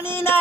জানি না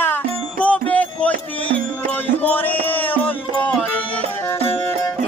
কবে কয়দিন রইব রে রইব রে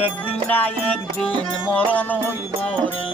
একদিন না একদিন মরণ হইব রে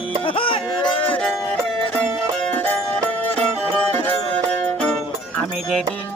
আমি যেদিন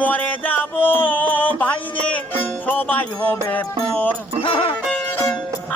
মরে যাব ভাইরে সবাই হবে পর।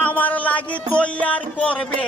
আমার লাগি তৈয়ার করবে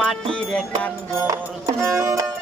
মাটির কাঙ্গর।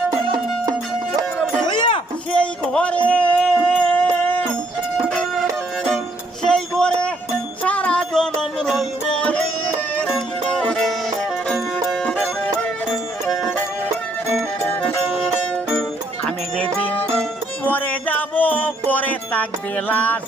থাকবে লাশ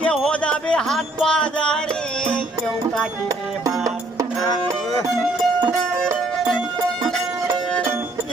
কেউ যাবে হাট বাজারে কেউ কাটিবে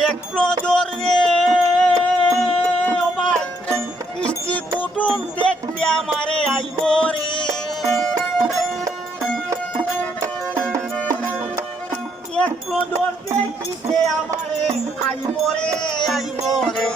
এক নজর রে। ও কুটুম দেখতে আমারে, আইব রে। এক নজর দেখিতে আমারে, আইব রে আইব রে।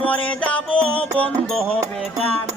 মরে যাব, বন্ধ হবে গান।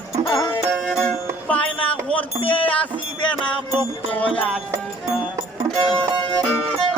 পায়না করতে আসিবে না ভক্ত আসিবে।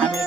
আমি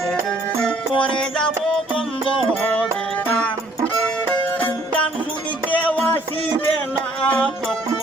যাব, বন্ধ হবে গান। গান শুনিতে আসিবে না ভক্ত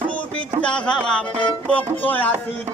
সুবিদ্যা সালাম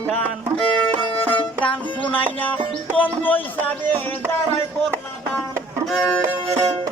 গান। শুনাই না, বন্ধ হিসাবে দাঁড়াই করলা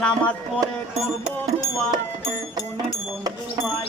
নামাজ পড়ে করব দোয়া শুনেন বন্ধু ভাই।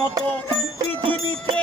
মতো পৃথিবীতে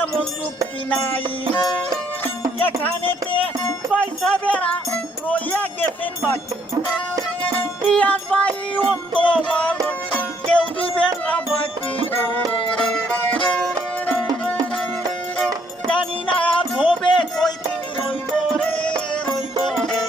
এমন যুক্তি নাই। এখানেতে পয়সা বেড়া রইয়া গেছেন বাকি। হবে কয়দিন রইব রে রইব রে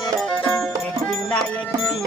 একদিন না একদিন